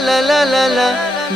la la la la,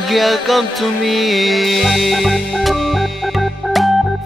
girl come to me.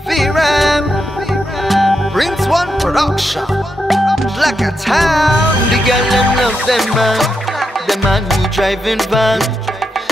Vee Ram, Prince One Production, Black a Town. The girl them love them man, the man who driving van.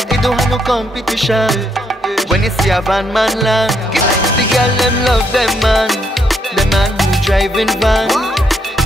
He don't have no competition. When you see a van man land, the girl them love them man, the man who driving van.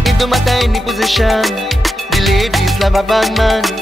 It don't matter any position, the ladies love a van man.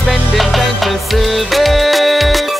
Spending time for service.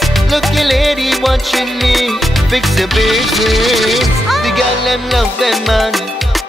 Your lady watching me, fix your business. The girl them love them man,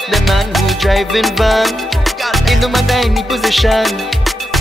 the man who driving van. It don't matter any position,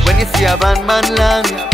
when you see a van man land.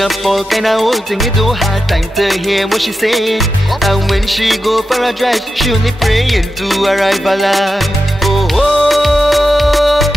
Only picking up all kind of old thing. You don't have time to hear what she saying. And when she go for a drive, she only praying to arrive alive. Oh oh,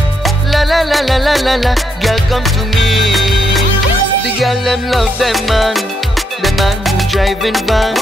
la la la la la la la. Girl, come to me. The girl them love them man, the man who driving van.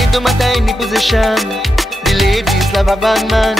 It don't matter any position. The ladies love a van man.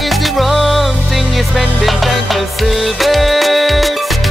It's the wrong thing you spending time for service.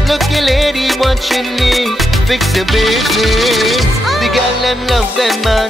Look, your lady watching me, fix your business. The girl them love them man,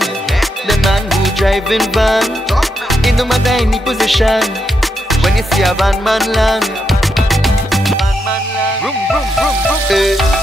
the man who driving van. It no matter any position, when you see a van man land. Van man land. Vroom. Eh.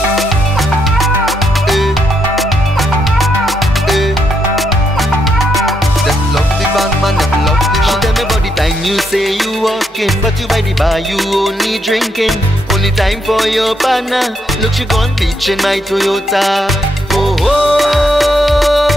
You say you walking, but you by the bar you only drinking. Only time for your partner. Look, she gone beach in my Toyota. Oh oh,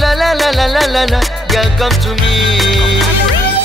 la la la la la la la. Girl, come to me.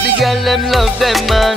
The girl them love them man,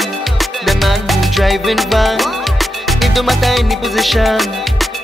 the man who driving van. It don't matter any position.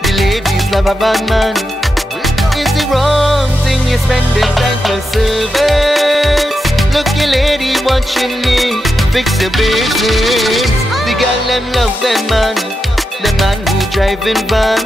The ladies love a van man. It's the wrong thing you spending time for service. Look, your lady watching me, fix your business. The girl them love them man, the man who driving van.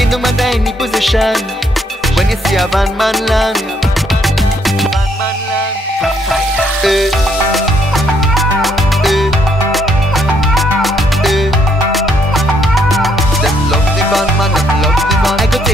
It no matter any position, when you see a van man land. Van man land. Eh.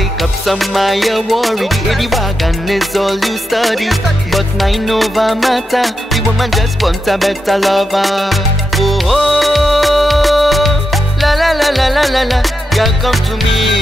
Take up some my worry. The Eddie is all you study. But mine over matter. The woman just want a better lover. Oh, oh, la la la la la la la. Girl, come to me.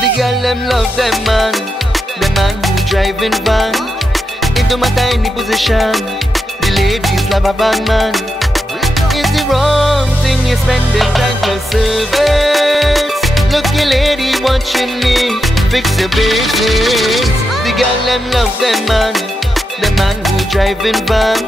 The girl them love them man. The man who driving van. It don't matter any position. The ladies love a van man. It's the wrong thing you spending time for service what need, fix your business. The girl them love them man, the man who driving van.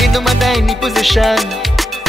It no matter any position,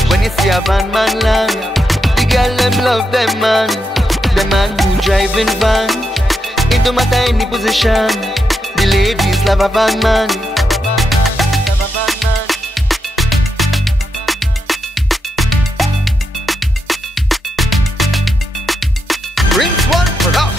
when you see a van man land. The girl them love them man, the man who driving van. It no matter any position, the ladies love a van man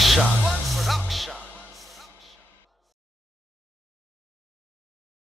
shot.